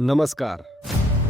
नमस्कार.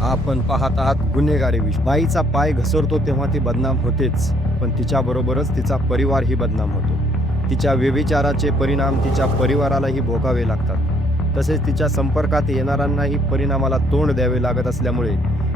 आपण पाहत आहात गुन्हेगारी विष. बाईचा पाय घसरतो तेव्हा ती बदनाम होतेच पण तिच्याबरोबरच तिचा परिवारही बदनाम होतो. तिच्या व्यभिचाराचे परिणाम तिच्या परिवारालाही भोगावे लागतात. तसेच तिच्या संपर्कात येणाऱ्यांनाही परिणामाला तोंड द्यावे लागत असल्यामुळे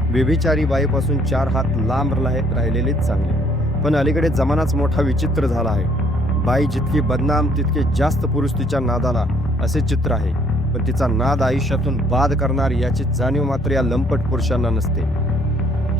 व्यभिचारी बाईपासून चार हात लांब राहिलेलेच चांगले. पण अलीकडे जमानाच मोठा विचित्र झाला आहे. बाई जितकी बदनाम तितके जास्त पुरुष तिच्या नादाला असे चित्र आहे. पण तिचा नाद आयुष्यातून बाद करणार याची जाणीव मात्र या लंपट पुरुषांना नसते.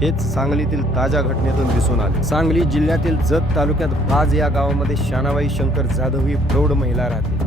हेच सांगलीतील ताज्या घटनेतून दिसून आले. सांगली जिल्ह्यातील जत तालुक्यात बाज या गावामध्ये शानाबाई शंकर जाधव ही प्रौढ महिला राहते.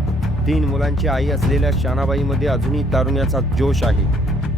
तीन मुलांची आई असलेल्या शानाबाईमध्ये अजूनही तारुण्याचा जोश आहे.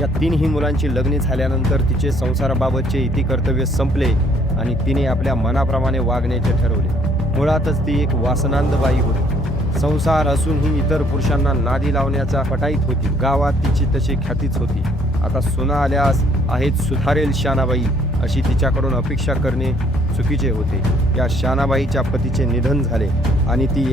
या तीनही मुलांची लग्ने झाल्यानंतर तिचे संसाराबाबतचे इति कर्तव्य संपले आणि तिने आपल्या मनाप्रमाणे वागण्याचे ठरवले. मुळातच ती एक वासनांद बाई होती. संसार असूनही इतर पुरुषांना नादी लावण्याचा पटाईत होती. गावात तिची तशी ख्यातीच होती. आता सुना आल्यास आहेत सुधारेल शानाबाई अशी तिच्याकडून अपेक्षा करणे चुकीचे होते. या शानाबाईच्या पतीचे निधन झाले आणि ती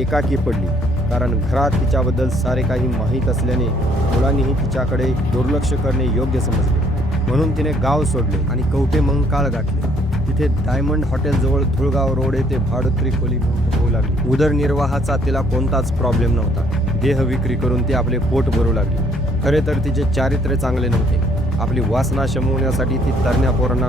एकाकी पडली. कारण घरात तिच्याबद्दल सारे काही माहीत असल्याने मुलांनीही तिच्याकडे दुर्लक्ष करणे योग्य समजले. म्हणून तिने गाव सोडले आणि कवटे मंकाळ गाठले. तिथे डायमंड हॉटेलजवळ धुळगाव रोड येथे भाडोत्री खोली होऊ लागली. उदरनिर्वाहाचा तिला कोणताच प्रॉब्लेम नव्हता. देह विक्री करून ती आपले पोट भरू लागली. खरे तर तिचे चारित्र्य चांगले नव्हते. आपली वासना शमवण्यासाठी ती तरण्या पोरांना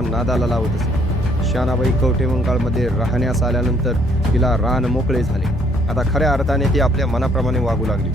नादाला लावत असे. शानाबाई कवटेमंकाळमध्ये राहण्यास आल्यानंतर तिला रान मोकळे झाले. आता खऱ्या अर्थाने ती आपल्या मनाप्रमाणे वागू लागली.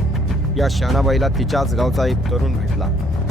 या शानाबाईला तिच्याच गावचा एक तरुण भेटला.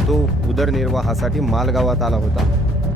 तो उदरनिर्वाहासाठी मालगावात आला होता.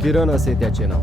किरण असे त्याचे नाव.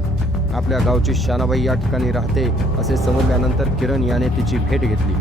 आपल्या गावची शानाबाई या ठिकाणी राहते असे समजल्यानंतर किरण याने तिची भेट घेतली.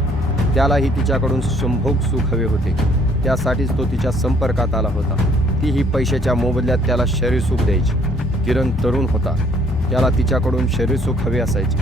त्यालाही तिच्याकडून शंभोग सुख हवे होते. त्यासाठीच तो तिच्या संपर्कात आला होता. तीही पैशाच्या मोबदल्यात त्याला शरीरसुख द्यायची. किरण तरुण होता. त्याला तिच्याकडून शरीरसुख हवे असायचे.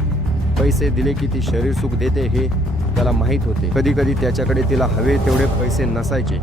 पैसे दिले की ती शरीरसुख देते हे त्याला माहीत होते. कधी कधी त्याच्याकडे तिला हवे तेवढे पैसे नसायचे.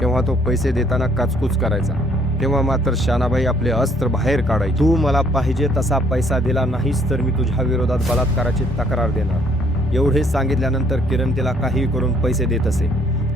तेव्हा तो पैसे देताना काचकूच करायचा. तेव्हा मात्र शानाबाई आपले अस्त्र बाहेर काढाय तू मला पाहिजे तसा पैसा दिला नाहीस तर मी तुझ्या विरोधात बलात्काराची तक्रार देणार. एवढे सांगितल्यानंतर किरण तिला काही करून पैसे देत असे.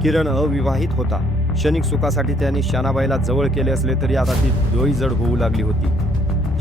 किरण अविवाहित होता. क्षणिक सुखासाठी त्याने शानाबाईला जवळ केले असले तरी आता ती डोईजड होऊ लागली होती.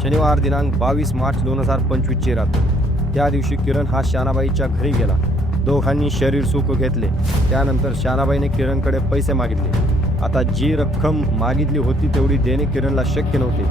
शनिवार दिनांक बावीस मार्च दोन हजार पंचवीसची रात्र त्या दिवशी किरण हा शानाबाईच्या घरी गेला. दोघांनी शरीर सुख घेतले. त्यानंतर शानाबाईने किरणकडे पैसे मागितले. आता जी रक्कम मागितली होती तेवढी देणे किरणला शक्य नव्हते.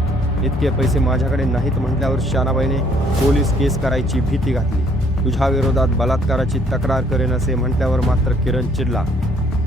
इतके पैसे माझ्याकडे नाहीत म्हटल्यावर शानाबाईने पोलीस केस करायची भीती घातली. तुझ्या विरोधात बलात्काराची तक्रार करेन असे म्हटल्यावर मात्र किरण चिडला.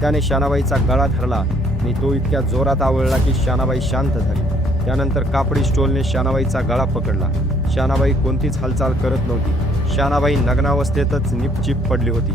त्याने शानाबाईचा गळा धरला. आणि तो इतक्या जोरात आवळला की शानाबाई शांत झाली. त्यानंतर कापडी स्टोलने शानाबाईचा गळा पकडला. शानाबाई कोणतीच हालचाल करत नव्हती. शानाबाई नग्नावस्थेतच निपचिप पडली होती.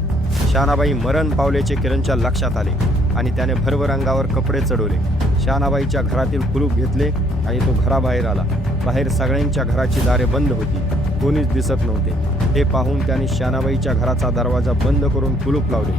शानाबाई मरण पावल्याचे किरणच्या लक्षात आले. आणि त्याने भरभर अंगावर कपडे चढवले. शानाबाईच्या घरातील कुलूप घेतले आणि तो घराबाहेर आला. बाहेर सगळ्यांच्या घराची दारे बंद होती. कोणीच दिसत नव्हते. हे पाहून त्याने शानाबाईच्या घराचा दरवाजा बंद करून कुलूप लावले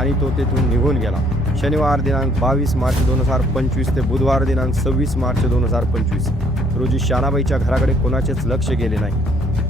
आणि तो तेथून निघून गेला. शनिवार दिनांक बावीस मार्च दोन हजार पंचवीस ते बुधवार दिनांक सव्वीस मार्च दोन हजार पंचवीस. रोजी शानाबाईच्या घराकडे कोणाचेच लक्ष गेले नाही.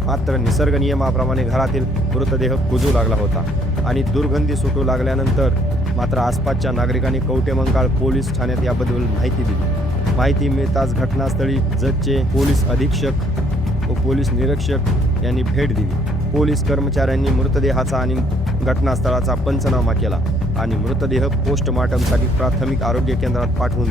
मात्र निसर्ग नियमाप्रमाणे घरातील मृतदेह कुजू लागला होता आणि दुर्गंधी सुटू लागल्यानंतर मात्र आसपासच्या नागरिकांनी कवटेमंकाळ पोलीस ठाण्यात याबद्दल माहिती दिली. माहिती मिळताच घटनास्थळी जतचे पोलीस अधीक्षक व पोलीस निरीक्षक यांनी भेट दिली. पोलीस कर्मचाऱ्यांनी मृतदेहाचा आणि घटनास्थळाचा पंचनामा केला आणि मृतदेह पोस्टमार्टमसाठी प्राथमिक आरोग्य केंद्रात पाठवून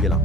दिला.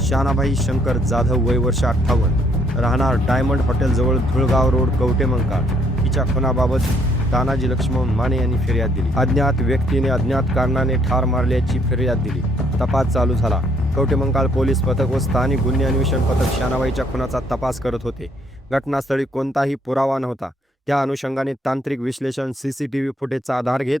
शानाभाई शंकर जाधव वय वर्ष अठ्ठावन्न राहणार डायमंड हॉटेलजवळ धुळगाव रोड कवटेमंकाळ हिच्या खुनाबाबत तानाजी लक्ष्मण माने यांनी फिर्याद दिली. अज्ञात व्यक्तीने अज्ञात कारणाने ठार मारल्याची फिर्याद दिली. तपास चालू झाला. कवटेमंकाळ पोलीस पथक व स्थानिक गुन्हे अन्वेषण पथक शानाबाईच्या खुनाचा तपास करत होते. घटनास्थळी कोणताही पुरावा नव्हता. त्या अनुषंगाने तांत्रिक विश्लेषण सी सी टी व्ही फुटेजचा आधार घेत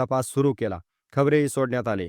तपास सुरू केला. खबरेही सोडण्यात आले.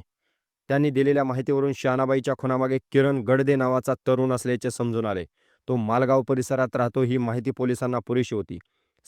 त्यांनी दिलेल्या माहितीवरून शहानाबाईच्या खुनामागे किरण गडदे नावाचा तरुण असल्याचे समजून आले. तो मालगाव परिसरात राहतो ही माहिती पोलिसांना पुरेशी होती.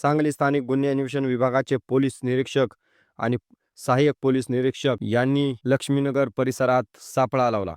सांगली स्थानिक गुन्हे अन्वेषण विभागाचे पोलीस निरीक्षक आणि सहाय्यक पोलीस निरीक्षक यांनी लक्ष्मीनगर परिसरात सापळा लावला.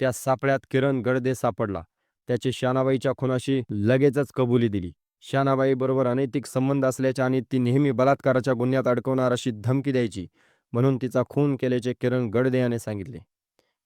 त्या सापळ्यात किरण गडदे सापडला. त्याची शानाबाईच्या खुनाशी लगेचच कबुली दिली. शानाबाई बरोबर अनैतिक संबंध असल्याचे आणि ती नेहमी बलात्काराच्या गुन्ह्यात अडकवणार अशी धमकी द्यायची म्हणून तिचा खून केल्याचे किरण गडदे याने सांगितले.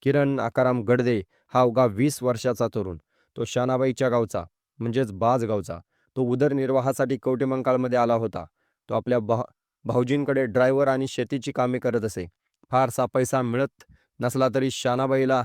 किरण आकाराम गडदे हा अवघा वीस वर्षाचा तरुण. तो शानाबाईच्या गावचा म्हणजेच बाज गावचा. तो उदरनिर्वाहासाठी कवटेमंकाळमध्ये आला होता. तो आपल्या भा भाऊजींकडे ड्रायव्हर आणि शेतीची कामे करत असे. फारसा पैसा मिळत नसला तरी शानाबाईला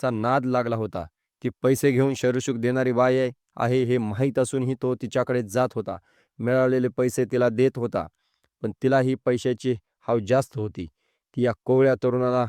चा नाद लागला होता. ती पैसे घेऊन शरशुक देणारी बाय आहे हे माहीत असूनही तो तिच्याकडे जात होता. मिळालेले पैसे तिला देत होता पण तिला ही पैशाची हाव जास्त होती. ती या कोवळ्या तरुणाला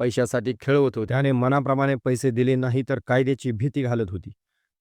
पैशासाठी खेळवत होती. त्याने मनाप्रमाणे पैसे दिले नाही तर कायद्याची भीती घालत होती.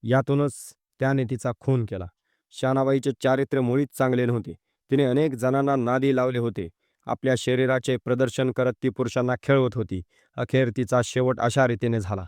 यातूनच त्याने तिचा खून केला. शानाबाईचे चारित्र्य मुळीच चांगले नव्हते. तिने अनेक जणांना नादी लावले होते. आपल्या शरीराचे प्रदर्शन करत ती पुरुषांना खेळवत होती. अखेर तिचा शेवट अशा रीतीने झाला.